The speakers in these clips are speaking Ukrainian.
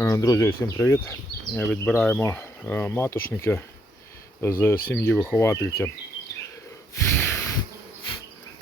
Е, Друзі, усім привіт! Е, Відбираємо е, маточники з сім'ї виховательки.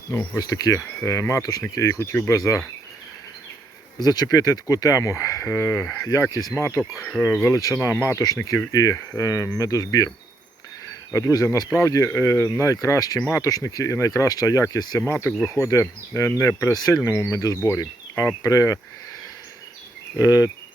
Ну, ось такі маточники і хотів би за, зачепити таку тему. Якість маток, величина маточників і медозбір. Друзі, насправді найкращі маточники і найкраща якість маток виходить не при сильному медозборі, а при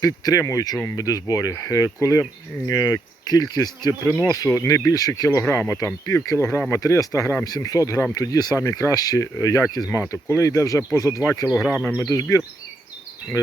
підтримуючому медозборі, Е, коли е, кількість приносу не більше кілограма, там пів кілограма, 300 грам, 700 грам, тоді самі кращі е, якість маток. Коли йде вже поза 2 кілограми медозбір,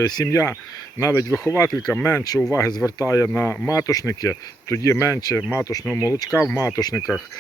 сім'я, навіть вихователька менше уваги звертає на матошники, тоді менше маточного молочка в матошниках.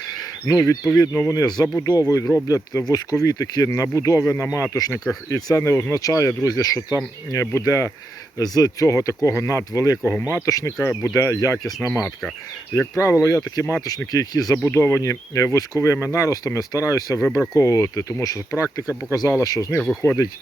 Ну, відповідно, вони забудовують, роблять воскові такі набудови на матошниках, і це не означає, друзі, що там е, буде з цього такого надвеликого матошника буде якісна матка. Як правило, я такі матошники, які забудовані е, восковими наростами, стараюся вибраковувати, тому що практика показала, що з них виходить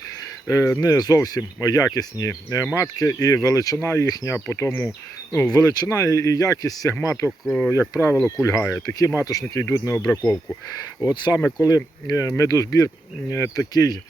е, не зовсім якісні е, матки, і величина їхня, тому ну, величина і якість цих маток, е, як правило, кульгає. Такі матошники йдуть на обраковку. От саме коли е, медозбір е, такий.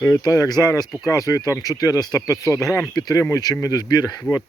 Так як зараз показує там 400-500 грам, підтримуючи медозбір от,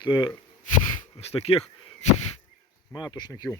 з таких матошників,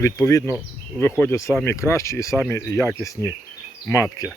відповідно, виходять самі кращі і самі якісні матки.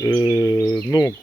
Е, ну,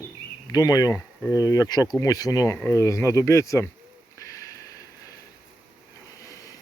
думаю, якщо комусь воно е, знадобиться,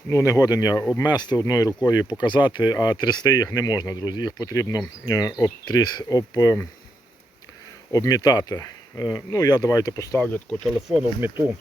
ну, не годен я обмести одною рукою показати, а трясти їх не можна, друзі. Їх потрібно е, обтріс, об, е, обмітати. Е, Ну, я давайте поставлю таку телефон, обміту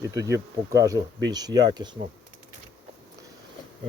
і тоді покажу більш якісно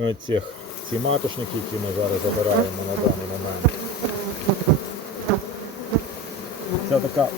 е, цих, ці матошники, які ми зараз забираємо на даний момент. Це така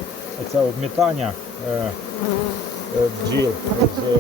це обмітання е, е, бджіл з,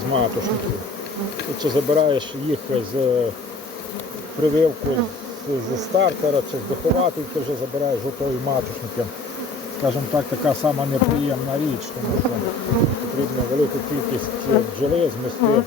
з матошників. Тут чи забираєш їх з прививку з, стартера чи з виховательки вже забираєш готові маточники. Скажімо так, така сама неприємна річ, тому що потрібно велику кількість бджоли змести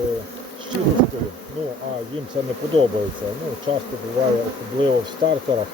е, щіточкою. Ну, а їм це не подобається. Ну, часто буває, особливо в стартерах.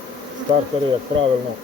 Стартери, як правило,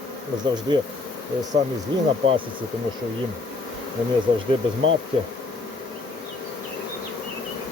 завжди е, самі злі на пасіці, тому що їм вони завжди без матки.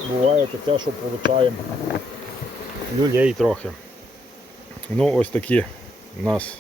Буває таке, що получаємо люлей трохи. Ну, ось такі у нас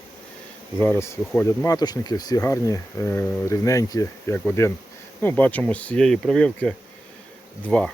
зараз виходять матошники, всі гарні, е, рівненькі, як один. Ну, бачимо, з цієї прививки два.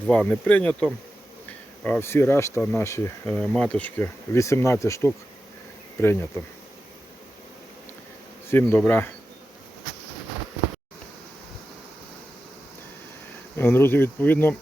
Два не прийнято, а всі решта наші е, маточки, 18 штук прийнято. Всім добра. Е, Друзі, відповідно,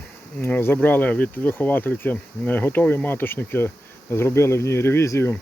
забрали від виховательки е, готові маточники, зробили в ній ревізію,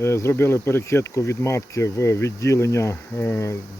е, зробили перекидку від матки в відділення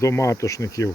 до маточників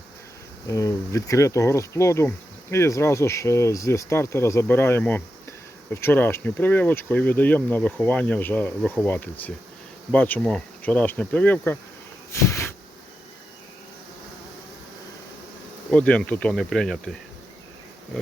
відкритого розплоду і зразу ж зі стартера забираємо вчорашню прививочку і віддаємо на виховання вже виховательці. Бачимо вчорашня прививка. Один тут не прийнятий.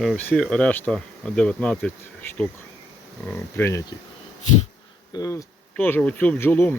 Е, Всі решта 19 штук е, прийняті. Е, Теж оцю бджолу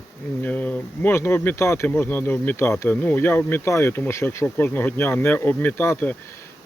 можна обмітати, можна не обмітати. Ну, я обмітаю, тому що якщо кожного дня не обмітати,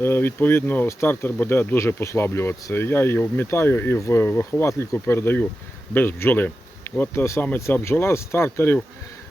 відповідно стартер буде дуже послаблюватися. Я її обмітаю і в виховательку передаю без бджоли. От саме ця бджола з стартерів,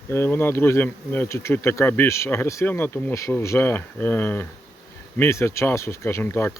вона, друзі, е, чуть-чуть така більш агресивна, тому що вже е, місяць часу, скажімо так,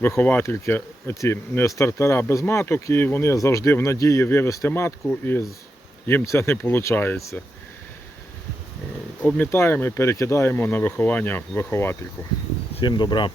виховательки, ці стартера без маток, і вони завжди в надії вивести матку, і їм це не виходить. Обмітаємо і перекидаємо на виховання виховательку. Всім добра.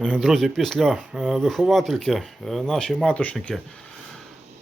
Е, Друзі, після е, виховательки е, наші маточники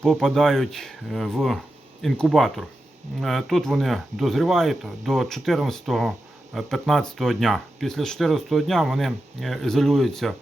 попадають е, в інкубатор. Е, Тут вони дозрівають до 14-15 дня. Після 14 дня вони е, ізолюються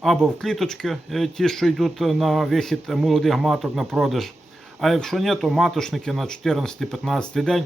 або в кліточки, ті, що йдуть на вихід молодих маток на продаж. А якщо ні, то маточники на 14-15 день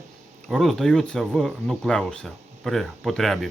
роздаються в нуклеуси при потребі.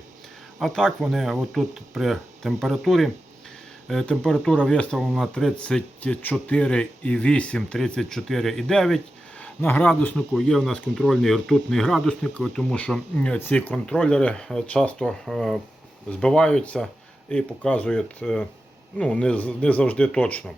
А так вони отут при температурі. Е, Температура виставлена 34,8, 34,9 на градуснику. Є у нас контрольний ртутний градусник, тому що ці контролери е, часто е, збиваються і показують ну, не, не завжди точно.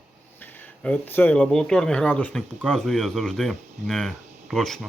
Цей лабораторний градусник показує завжди не точно.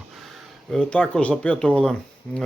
Також запитували,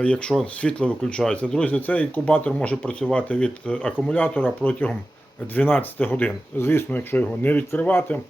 якщо світло виключається. Друзі, цей інкубатор може працювати від акумулятора протягом 12 годин. Звісно, якщо його не відкривати,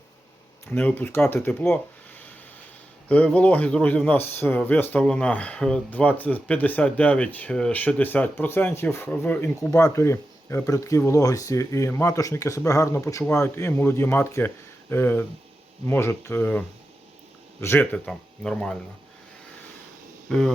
не випускати тепло. Е, Вологість, друзі, в нас е, виставлена е, 20 59-60% в інкубаторі при такій вологості. І маточники себе гарно почувають, і молоді матки можуть жити там нормально.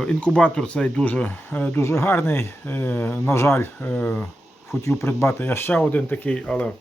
Інкубатор цей дуже, дуже гарний. На жаль, хотів придбати я ще один такий, але е,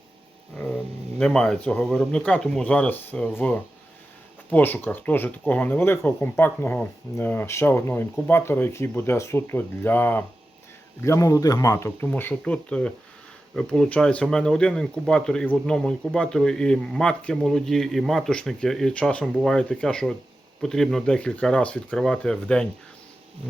немає цього виробника, тому зараз е, в, в пошуках теж такого невеликого, компактного е, ще одного інкубатора, який буде суто для, для молодих маток. Тому що тут. е, Получається, у мене один інкубатор, і в одному інкубаторі і матки молоді, і маточники. І часом буває таке, що потрібно декілька разів відкривати в день,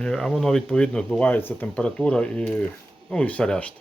Е, а воно відповідно збивається температура і, ну, і все решта.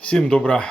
Всім добра.